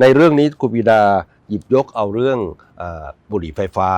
ในเรื่องนี้ครูบิดาหยิบยกเอาเรื่องอบุหรี่ไฟฟ้า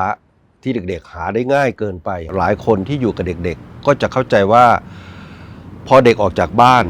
ที่เด็กๆ หาได้ง่ายเกินไป หลายคนที่อยู่กับเด็กๆ ก็จะเข้าใจว่า พอเด็กออกจากบ้าน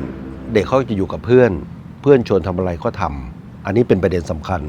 เด็กเขาจะอยู่กับเพื่อน เพื่อนชวนทำอะไรก็ทำอันนี้เป็นประเด็นสำคัญ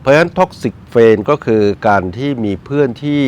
เพราะฉะนั้นท็อกซิกเฟนก็คือการที่มีเพื่อนที่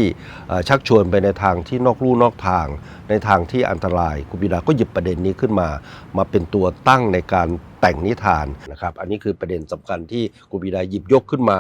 ชักชวนไปในทางที่นอกลู่นอกทาง ในทางที่อันตรายครูบิดาก็หยิบประเด็นนี้ขึ้นมา มาเป็นตัวตั้งในการ แต่งนิทานนะครับ อันนี้คือประเด็นสำคัญที่ครูบิดาหยิบยกขึ้นมา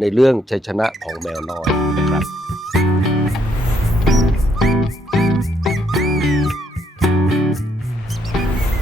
ในเรื่องชัยชนะของแมวน้อยนะครับ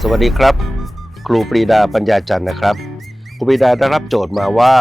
สวัสดีครับ ครูปรีดาปัญญาจันทร์นะครับ ครูปรีดาได้รับโจทย์มาว่า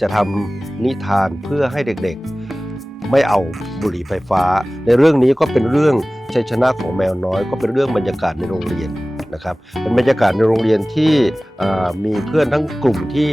จะทำนิทานเพื่อให้เด็กๆ ไม่เอาบุหรี่ไฟฟ้า ในเรื่องนี้ก็เป็นเรื่องชัยชนะของแมวน้อย ก็เป็นเรื่องบรรยากาศในโรงเรียน นะครับเป็นบรรยากาศในโรงเรียนที่มีเพื่อนทั้งกลุ่มที่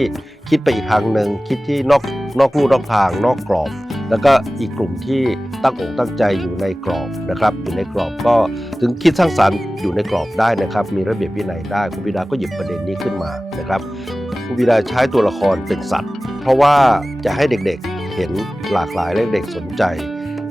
คิดไปอีกทางหนึ่งคิดที่นอกนอกลู่นอกทางนอกกรอบ แล้วก็อีกกลุ่มที่ตั้งอกตั้งใจอยู่ในกรอบนะครับอยู่ในกรอบก็ถึงคิดสร้างสรรค์อยู่ในกรอบได้นะครับ มีระเบียบวินัยได้คุณบิดาก็หยิบประเด็นนี้ขึ้นมานะครับคุณบิดาใช้ตัวละครเป็นสัตว์ เพราะว่าจะให้เด็กๆเห็นหลากหลายและเด็กสนใจ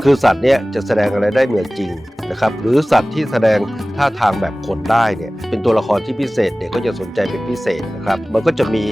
คือสัตว์เนี่ยจะแสดงอะไรได้เหนือนจริงนะครับหรือสัตว์ที่แสดงท่าทางแบบคนได้เนี่ยเป็นตัวละครที่พิเศษเด็กก็จะสนใจเป็นพิเศษนะครับมันก็จะมี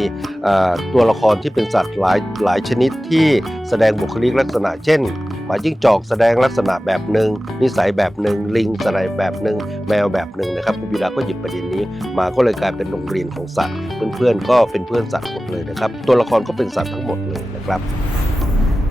ตัวละครที่เป็นสัตว์หลายหลายชนิดที่แสดงบุคลิกลักษณะ เช่นหมาจิ้งจอกแสดงลักษณะแบบหนึ่งนิสัยแบบหนึ่งลิงแสดงแบบหนึ่งแมวแบบหนึ่งนะครับคุณบิดาก็หยิบประเด็นนี้ มาก็เลยกลายเป็นโรงเรียนของสัตว์ เพื่อนๆก็เป็นเพื่อนสัตว์หมดเลยนะครับตัวละครก็เป็นสัตว์ทั้งหมดเลยนะครับ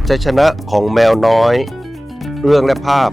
ชัยชนะของแมวน้อย เรื่องและภาพ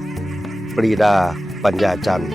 ปรีดา ปัญญาจันทร์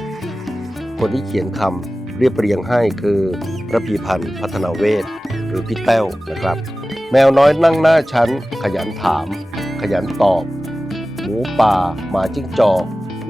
คนที่เขียนคำเรียบเรียงให้คือระพีพันธ์พัฒนาเวศหรือพี่แต้วนะครับ แมวน้อยนั่งหน้าชั้น ขยันถาม ขยันตอบ หมูป่า หมาจิ้งจอก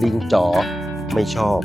ลิงจ๋อไม่ชอบ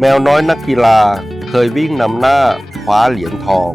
แมวน้อยนักกีฬาเคยวิ่งนำหน้าคว้าเหรียญทอง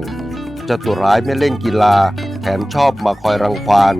จ้าตัวร้ายไม่เล่นกีฬา แถมชอบมาคอยรังควาน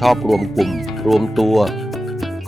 ชอบรวมกลุ่ม รวมตัว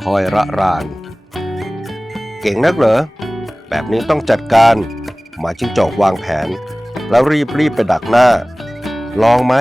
คอยระราน เก่งนักเหรอ แบบนี้ต้องจัดการหมาจิ้งจอกวางแผน แล้วรีบรีบไปดักหน้า ลองไหม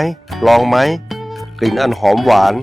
ลองไหม กลิ่นอันหอมหวาน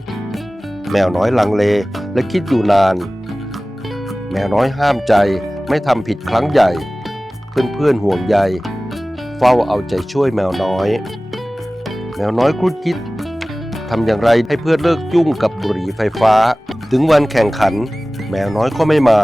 แมวน้อยลังเลและคิดอยู่นาน แมวน้อยห้ามใจไม่ทำผิดครั้งใหญ่ เพื่อนๆห่วงใย เฝ้าเอาใจช่วยแมวน้อย แมวน้อยครุดคิด ทำอย่างไรให้เพื่อนเลิกยุ่งกับบุหรี่ไฟฟ้า ถึงวันแข่งขัน แมวน้อยก็ไม่มา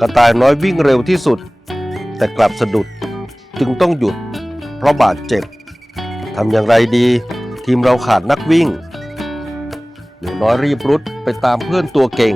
กระต่ายน้อยวิ่งเร็วที่สุด แต่กลับสะดุดจึงต้องหยุด เพราะบาดเจ็บทำอย่างไรดี ทีมเราขาดนักวิ่งหนูน้อยรีบรุดไปตามเพื่อนตัวเก่ง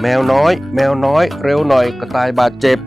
แมวน้อย แมวน้อย เร็วหน่อยกระต่ายบาดเจ็บ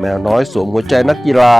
แมวน้อยสวมหัวใจนักกีฬา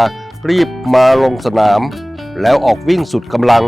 รีบมาลงสนาม แล้วออกวิ่งสุดกำลัง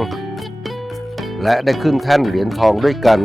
และได้ขึ้นแท่นเหรียญทองด้วยกัน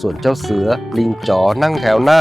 ส่วนเจ้าเสือลิงจ๋อนั่งแถวหน้า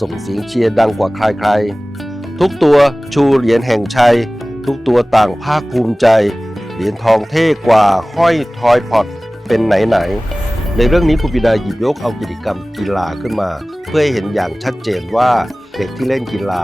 ส่งเสียงเชียร์ดังกว่าใครๆ ทุกตัวชูเหรียญแห่งชัย ทุกตัวต่างภาคภูมิใจ เหรียญทองเท่กว่าห้อยทอยพอตเป็นไหนๆในเรื่องนี้ครูบิดาหยิบยกเอากิจกรรมกีฬาขึ้นมา เพื่อให้เห็นอย่างชัดเจนว่าเด็กที่เล่นกีฬา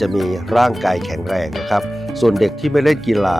จะมีร่างกายแข็งแรงนะครับ ส่วนเด็กที่ไม่เล่นกีฬา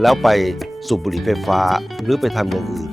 แล้วไป สูบบุหรี่ไฟฟ้าหรือไปทำอย่างอื่น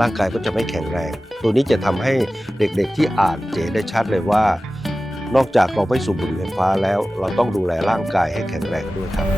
ร่างกายก็จะไม่แข็งแรง ตัวนี้จะทำให้เด็กๆที่อ่านเจได้ชัดเลยว่า นอกจากเราไม่สูบบุหรี่ไฟฟ้าแล้ว เราต้องดูแลร่างกายให้แข็งแรงด้วยครับ